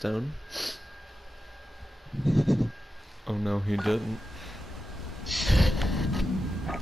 stone. oh no, he didn't.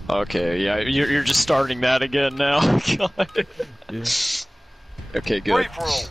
Okay, yeah, you're, you're just starting that again now. God. Yeah. Okay, good. Free for all.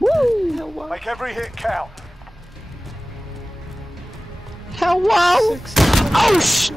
Woo! Make every hit count. Hello! Oh sh!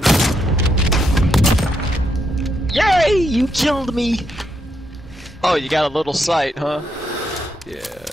Yay! You killed me! Oh, you got a little sight, huh? Yeah.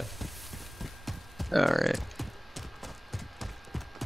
Alright.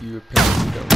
You apparently don't.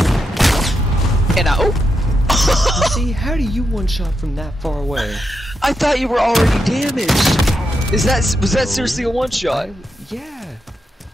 And I- oh! See, how do you one shot from that far away? I thought you were already damaged! Is that- was that seriously a one shot? I, yeah.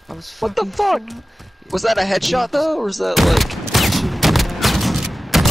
I was What the fucking fuck? Was that a headshot though, or was that like...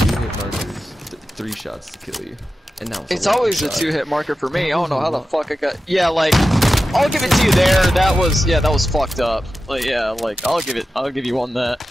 Two hit markers, th three shots to kill you. And now It's always a two hit marker for me, I don't know how the fuck I got- Yeah, like, I'll give it to you there, that was- yeah, that was fucked up. Like, yeah, like, I'll give it- I'll give you one that.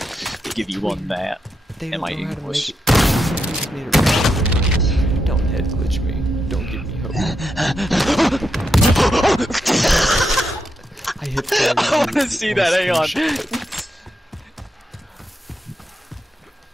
I'll give you one that. They Am I to English? make it. They just made it right. Don't head glitch me. Don't give me hope. I hit I wanna see that, hang on.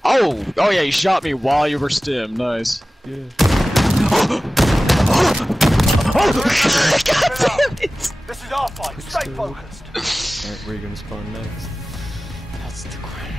Oh! Oh yeah, you shot me while you were stim, nice. Yeah. God damn it! This is our fight. Stay focused. Where you gonna spawn next? That's the question.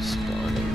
Spawning.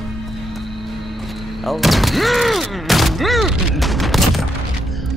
Oh,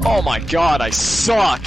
Oh my god, I suck!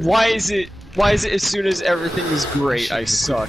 Why is it- why is it as soon as everything is great, I suck?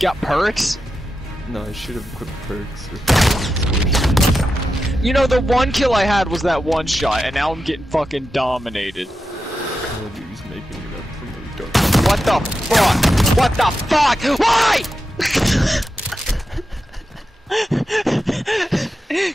Got perks? No, I should have equipped perks with You know, the one kill I had was that one shot, and now I'm getting fucking dominated. Call of Duty's making it up for me. Don't. What the fuck? What the fuck? Why?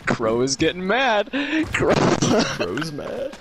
Crow is getting mad. Crow. Crow's mad.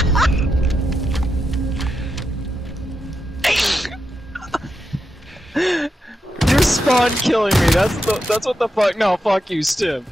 spawn killing me. That's the. That's what the fuck. No, fuck you, Stim.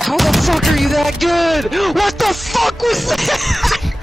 How the fuck are you that good? What the fuck was that?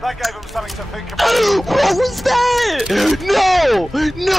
That gave him something to think about. What was that? No! No!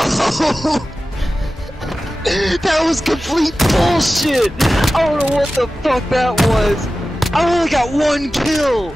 That was complete bullshit! I don't know what the fuck that was. I only got one kill!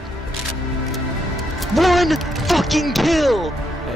One fucking kill!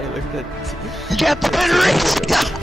Hey, look at that. Captain Henry!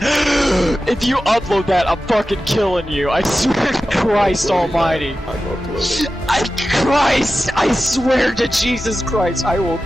if you upload that, I'm fucking killing you. I swear to Christ almighty. I'm uploading. I Christ! I swear to Jesus Christ, I will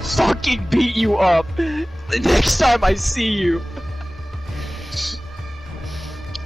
fucking beat you up the next time I see you.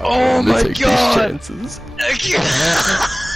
Oh I'm my take these god!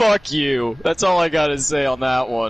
Fuck you. That's all I gotta say on that one.